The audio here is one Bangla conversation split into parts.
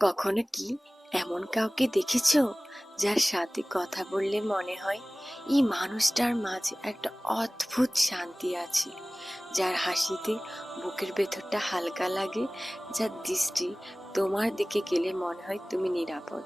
কখনো কি এমন কাউকে দেখেছ যার সাথে কথা বললে মনে হয় এই মানুষটার মাঝে একটা অদ্ভুত শান্তি আছে, যার হাসিতে বুকের ভেতরটা হালকা লাগে, যার দৃষ্টি তোমার দিকে গেলে মনে হয় তুমি নিরাপদ।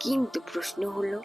কিন্তু প্রশ্ন হলো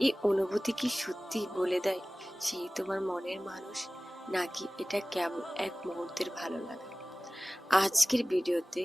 এই অনুভূতি কি সত্যি বলে দেয়? সেই তোমার মনের মানুষ? নাকি এটা কেবল এক মুহূর্তের ভালো লাগে? আজকের ভিডিওতে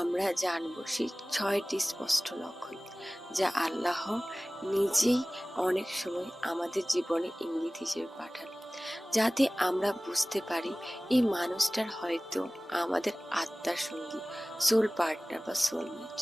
আমরা জানব সেই ছয়টি স্পষ্ট লক্ষণ যা আল্লাহ নিজেই অনেক সময় আমাদের জীবনে ইঙ্গিত হিসেবে পাঠান, যাতে আমরা বুঝতে পারি এই মানুষটার হয়তো আমাদের আত্মার সঙ্গী সোল পার্টনার বা সোলমেট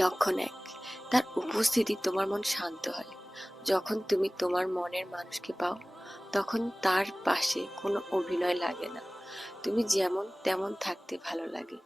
লক্ষণ এক, তার উপস্থিতি তোমার মন শান্ত হয়। যখন তুমি তোমার মনের মানুষকে পাও তখন তার পাশে কোনো অভিনয় লাগে না। তুমি যেমন তেমন থাকতে ভালো লাগে।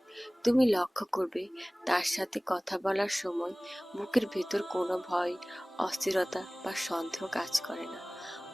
তুমি লক্ষ্য করবে, তার সাথে কথা বলার সময় বুকের ভেতর কোনো ভয়, অস্থিরতা বা সন্দেহ কাজ করে না।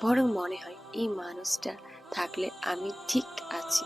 বরং মনে হয়, এই মানুষটা থাকলে আমি ঠিক আছি।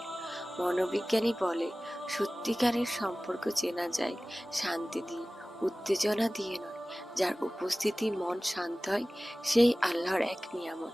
মনোবিজ্ঞানী বলে, সত্যিকারের সম্পর্ক চেনা যায়, শান্তি দিয়ে, উত্তেজনা দিয়ে নয়। যার উপস্থিতি মন শান্ত হয়, সেই আল্লাহর এক নিয়ামত।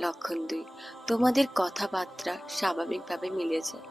লক্ষণ দুই, তোমাদের কথাবার্তা স্বাভাবিকভাবে মিলে যায়।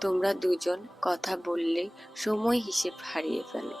তোমরা দুজন কথা বললে সময় হিসেব হারিয়ে ফেলো।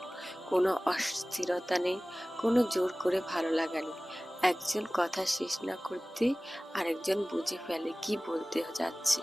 কোনো অস্থিরতা নেই, কোনো জোর করে ভালো লাগা নেই। একজন কথা শেষ না করতে আরেকজন বুঝে ফেলে কি বলতে যাচ্ছে।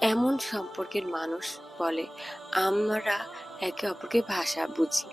এমন সম্পর্কের মানুষ বলে, আমরা একে অপরকে ভাষা বুঝি।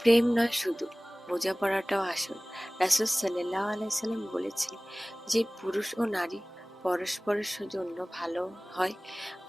প্রেম নয় শুধু বোঝাপড়াটাও আসল। রাসুল সাল্লাহ আলাইসাল্লাম বলেছেন যে, পুরুষ ও নারী পরস্পরের জন্য ভালো হয়,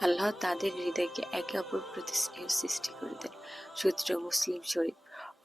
আল্লাহ তাদের হৃদয়কে একে অপর প্রতি স্নেহ সৃষ্টি করে দেন। সূত্র মুসলিম শরীফ।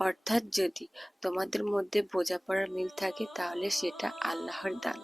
অর্থাৎ যদি তোমাদের মধ্যে বোঝাপড়ার মিল থাকে, তাহলে সেটা আল্লাহর দান।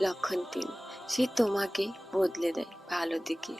লক্ষণ তিন। সে তোমাকে বদলে দেয় ভালো দিকে।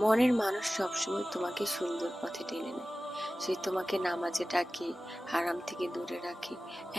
মনের মানুষ সবসময় তোমাকে সুন্দর পথে টেনে নেয়। সে তোমাকে নামাজে ডাকে, হারাম থেকে দূরে রাখে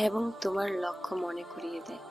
এবং তোমার লক্ষ্য মনে করিয়ে দেয়।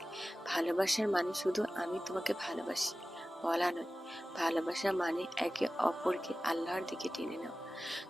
ভালোবাসার মানে শুধু আমি তোমাকে ভালোবাসি, বলা নয়। ভালোবাসা মানে একে অপরকে আল্লাহর দিকে টেনে নাও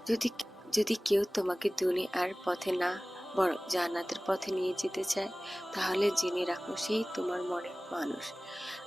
যদি যদি কেউ তোমাকে দুনিয়ার পথে না, বরং জান্নাতের পথে নিয়ে যেতে চায়, তাহলে জেনে রাখো সেই তোমার মনের মানুষ।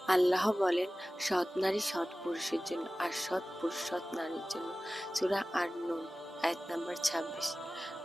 আল্লাহ বলেন, সৎ নারী সৎ পুরুষের জন্য আর সৎ পুরুষ সৎ নারীর জন্য। চূড়া আর নুন আয়াত নাম্বার ছাব্বিশ।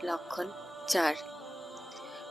লক্ষণ চার।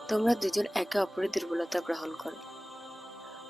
তোমরা দুজন একে অপরের দুর্বলতা গ্রহণ করো।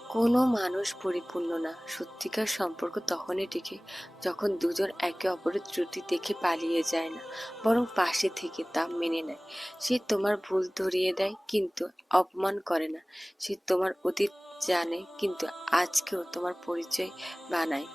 কোনো মানুষ পরিপূর্ণ না। সত্যিকার সম্পর্ক তখনই টিকে যখন দুজন একে অপরের ত্রুটি দেখে পালিয়ে যায় না, বরং পাশে থেকে তা মেনে নেয়। সে তোমার ভুল ধরিয়ে দেয় কিন্তু অপমান করে না। সে তোমার অতীত জানে কিন্তু আজকেও তোমার পরিচয় বানায়।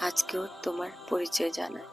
আজকেও তোমার পরিচয় জানায়।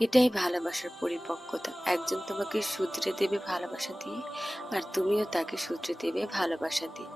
এটাই ভালোবাসার পরিপক্কতা। একজন তোমাকে শুধরে দেবে ভালোবাসা দিয়ে, আর তুমিও তাকে শুধরে দেবে ভালোবাসা দিয়ে।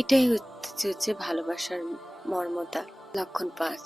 এটাই হচ্ছে ভালোবাসার মর্মতা। লক্ষণ পাঁচ,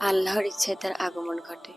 আল্লাহর ইচ্ছায় তার আগমন ঘটে।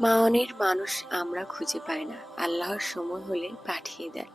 মাওনের মানুষ আমরা খুঁজে পাই না। আল্লাহর সময় হলে পাঠিয়ে দেন।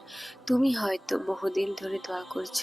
তুমি হয়তো বহুদিন ধরে দোয়া করছ,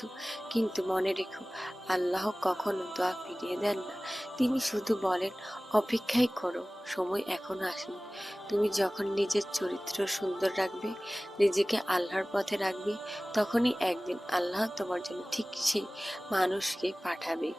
কিন্তু মনে রেখো, আল্লাহ কখনো দোয়া ফিরিয়ে দেন না। তিনি শুধু বলেন, অপেক্ষাই করো। সময় এখনও আসেনি। তুমি যখন নিজের চরিত্র সুন্দর রাখবে, নিজেকে আল্লাহর পথে রাখবে, তখনই একদিন আল্লাহ তোমার জন্য ঠিক সেই মানুষকে পাঠাবে,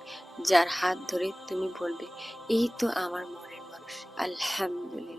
যার হাত ধরে তুমি বলবে, এই তো আমার মনের মানুষ। আলহামদুলিল্লাহ।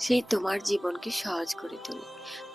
সেই তোমার জীবনকে সহজ করে তোলে।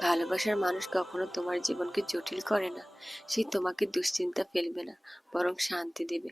ভালোবাসার মানুষ কখনো তোমার জীবনকে জটিল করে না। সে তোমাকে দুশ্চিন্তা ফেলবে না, বরং শান্তি দেবে।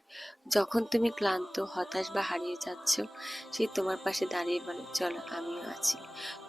যখন তুমি ক্লান্ত, হতাশ বা হারিয়ে যাচ্ছ, সে তোমার পাশে দাঁড়িয়ে বলে, চলো, আমিও আছি।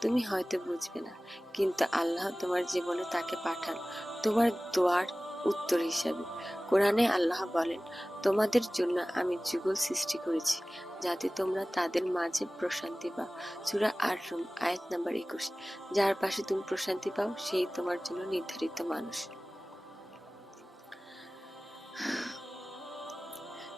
তুমি হয়তো বুঝবে না, কিন্তু আল্লাহ তোমার জীবনে তাকে পাঠান। তোমার দোয়ার উত্তর হিসাবে। কোরআনে আল্লাহ বলেন, তোমাদের জন্য আমি যুগল সৃষ্টি করেছি, যাতে তোমরা তাদের মাঝে প্রশান্তি পাও। সুরা আর রুম আয়াত নাম্বার একুশ। যার পাশে তুমি প্রশান্তি পাও, সেই তোমার জন্য নির্ধারিত মানুষ।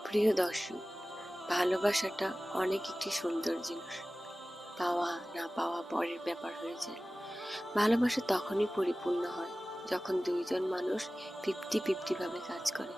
প্রিয় দর্শক, ভালোবাসাটা অনেক একটি সুন্দর জিনিস। পাওয়া না পাওয়া পরের ব্যাপার হয়ে যায়। ভালোবাসা তখনই পরিপূর্ণ হয় যখন দুইজন মানুষ ফিফটি ফিফটি ভাবে কাজ করে,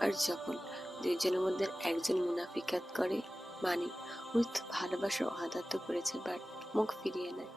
আর যখন দুইজনের মধ্যে একজন মুনাফিকাত করে মানে উইথ ভালোবাসা তো করেছে, বাট মুখ ফিরিয়ে নেয়।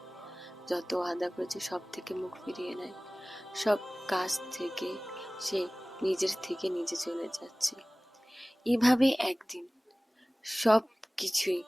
যত আদা করেছে, সব থেকে মুখ ফিরিয়ে নেয়। সব কাজ থেকে সে নিজের থেকে নিজে চলে যাচ্ছে। এভাবে একদিন সব কিছুই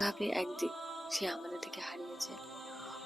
ভাবে একদিন সে আমাদের থেকে হারিয়ে যায়।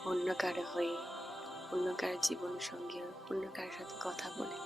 অন্য কারও হয়ে অন্য কারও জীবন সঙ্গে, অন্য কারোর সাথে কথা বলে।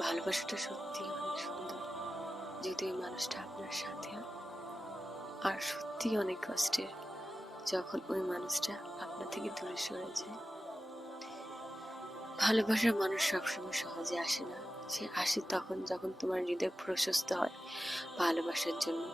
ভালোবাসাটা সত্যি অনেক সুন্দর। যদি ওই মানুষটা আপনার সাথে। আর সত্যি অনেক কষ্টের, যখন ওই মানুষটা আপনার থেকে দূরে সরে যায়। ভালোবাসার মানুষ সবসময় সহজে আসে না। সে আসে তখন যখন তোমার হৃদয় প্রশস্ত হয় ভালোবাসার জন্য।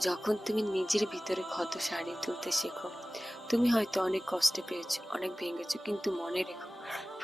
যখন তুমি নিজের ভিতরে ক্ষত সারিয়ে তুলতে শেখো তুমি হয়তো অনেক কষ্টে পেয়েছ, অনেক ভেঙেছো, কিন্তু মনে রেখো,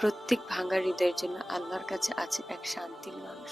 প্রত্যেক ভাঙা হৃদয়ের জন্য আল্লাহর কাছে আছে এক শান্তির মানুষ।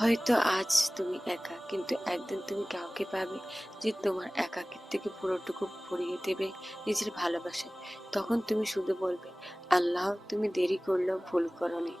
হয়তো আজ তুমি একা, কিন্তু একদিন তুমি কাউকে পাবে যে তোমার একাকিত্বকে পুরোটুকু ভরিয়ে দেবে নিজের ভালোবাসায়। তখন তুমি শুধু বলবে, আল্লাহ, তুমি দেরি করলেও ভুল করনি।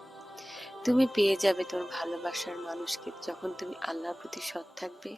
তুমি পেয়ে যাবে তোমার ভালোবাসার মানুষকে যখন তুমি আল্লাহর প্রতি সৎ থাকবে,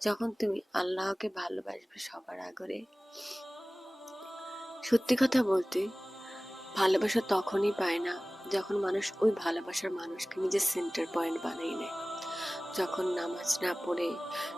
যখন তুমি আল্লাহকে ভালোবাসবে সবার আগরে সত্যি কথা বলতে, ভালোবাসা তখনই পায় না যখন মানুষ ওই ভালোবাসার মানুষকে নিজের সেন্টার পয়েন্ট বানিয়ে নেয়। যখন নামাজ না পড়ে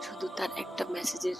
শুধু তার একটা মেসেজের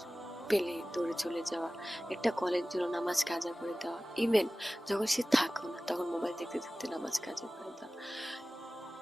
পেলে দৌড়ে চলে যাওয়া, একটা কলের জন্য নামাজ কাজা করে দেওয়া ইভেন যখন সে থাকো না তখন মোবাইল দেখতে দেখতে নামাজ কাজা করে দেওয়া।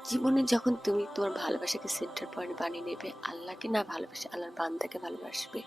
জীবনে যখন তুমি তোমার ভালোবাসাকে সেন্টার পয়েন্ট বানিয়ে নেবে, আল্লাহকে না ভালোবাসে, আল্লাহর বান্দাকে ভালোবাসবে,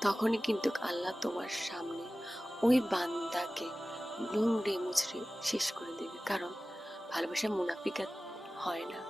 তখনই কিন্তু আল্লাহ তোমার সামনে ওই বান্দাকে নুংড়ে মুছড়ে শেষ করে দেবে, কারণ ভালোবাসা মুনাফিকা হয় না।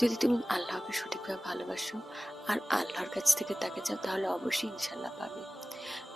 যদি তুমি আল্লাহকে সঠিকভাবে ভালোবাসো আর আল্লাহর কাছ থেকে তাকে চাও, তাহলে অবশ্যই ইনশাল্লাহ পাবে।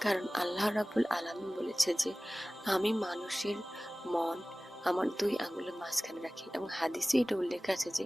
কারণ আল্লাহ রাবুল আলামিন বলেছে যে, আমি মানুষের মন আমার দুই আঙুলের মাঝখানে রাখি এবং হাদিসে এটা উল্লেখ আছে যে,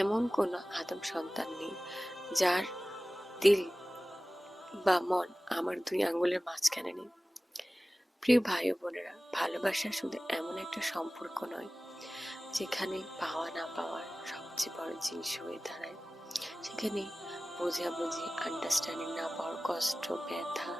এমন কোনো আদম সন্তান নেই যার দিল বা মন আমার দুই আঙুলের মাঝখানে নেই। প্রিয় ভাই বোনেরা, ভালোবাসা শুধু এমন একটা সম্পর্ক নয়, যেখানে পাওয়া না পাওয়ার সবচেয়ে বড় জিনিস হয়ে দাঁড়ায়। সেখানে বোঝাবুঝি আন্ডারস্ট্যান্ডিং না পাওয়ার কষ্ট, ব্যথা,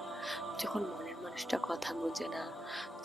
যখন মনের মানুষটা কথা বোঝে না,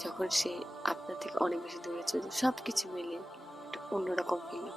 যখন সে আপনার থেকে অনেক বেশি দূরে চলে সব কিছু মিলে একটা অন্যরকম ফিলিং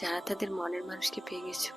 যারা তাদের মনের মানুষকে পেয়ে গেছো,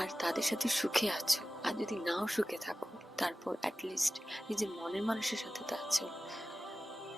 আর তাদের সাথে সুখে আছো, আর যদি নাও সুখে থাকো তারপর অ্যাটলিস্ট নিজের মনের মানুষের সাথে আছো।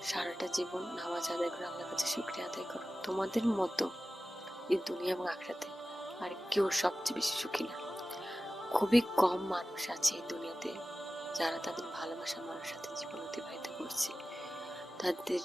সারাটা জীবন নামাজ আদায় করে আল্লাহর কাছে শুক্রিয়া আদায় করো। তোমাদের মতো এই দুনিয়া এবং আখড়াতে আর কেউ সবচেয়ে বেশি সুখী না। খুবই কম মানুষ আছে এই দুনিয়াতে যারা তাদের ভালোবাসা মানুষের সাথে জীবন অতিবাহিত করছে। তাদের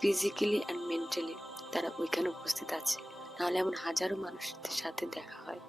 ফিজিক্যালি অ্যান্ড মেন্টালি তারা ওইখানে উপস্থিত আছে। নাহলে এমন হাজারো মানুষদের সাথে দেখা হয়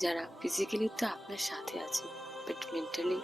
যারা ফিজিক্যালি তো আপনার সাথে আছে। বাট মেন্টালি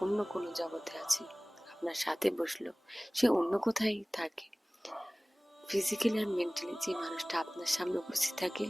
অন্য কোনো জগতে আছে আপনার সাথে বসলো সে অন্য কোথায় থাকে ফিজিক্যালি আর মেন্টালি যে মানুষটা আপনার সামনে উপস্থিত থাকে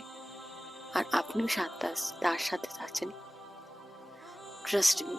আর আপনিও সাথে তার সাথে আছেন trust me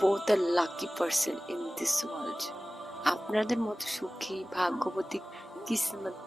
both are lucky person in this world আপনাদের মতো সুখী भाग्यवती किस्मत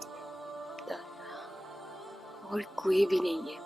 और कोई भी नहीं है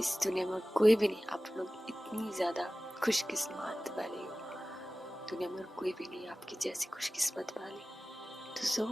इस दुनिया में और कोई भी नहीं आप लोग इतनी ज्यादा खुशकिस्मत वाले हो दुनिया में और कोई भी नहीं आपकी जैसी खुशकिस्मत वाली तो सो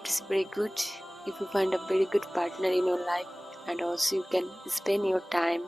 it is very good if you find a very good partner in your life and also you can spend your time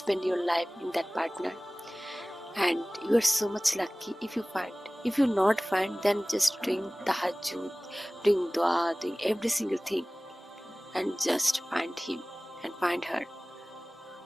spend your life in that partner and you are so much lucky if you find if you not find then just doing tahajjud doing dua doing every single thing and just find him and find her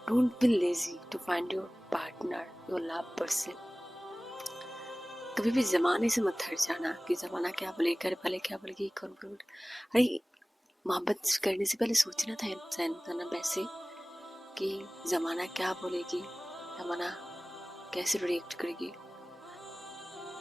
don't be lazy to find your partner, your love person. कभी भी जमाने से मत हट जाना कि जमाना क्या बोले कर पहले क्या बोले कि कौन। अरे, मोहब्बत करने से पहले सोचना था इंसान था ना वैसे कि जमाना क्या बोलेगी, जमाना कैसे रिएक्ट करेगी।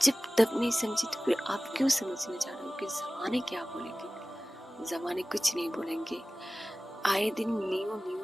जब तब नहीं समझी तो फिर आप क्यों समझने जा रहे हो कि जमाने क्या बोलेंगे? जमाने कुछ नहीं बोलेंगे। आए दिन न्यू न्यू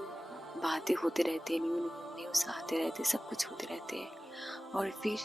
बातें होते रहते हैं न्यू न्यू न्यूज़ आते रहते सब कुछ होते रहते हैं। और फिर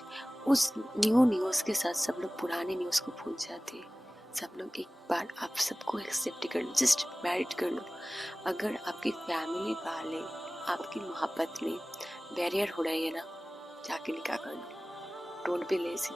उस न्यू न्यूज़ के साथ सब लोग पुराने न्यूज़ को भूल जाते हैं। सब लोग एक बार आप सबको एक्सेप्ट कर लो जस्ट मैरिड कर लो। अगर आपकी फैमिली वाले, आपकी मोहब्बत में बैरियर हो रही है ना, जाके निकाह कर लो डोंट बी लेजी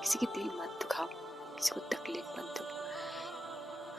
किसी की दिल मत दुखाओ, किसी को तकलीफ़ मत दो।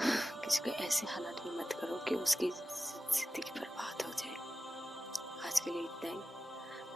किसी को ऐसे हालात में मत करो कि उसकी ज़िंदगी बर्बाद हो जाए। आज के लिए इतना ही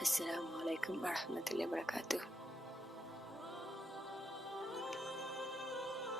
अस्सलाम वालेकुम वरहमतुल्लाहि वबरकातुहू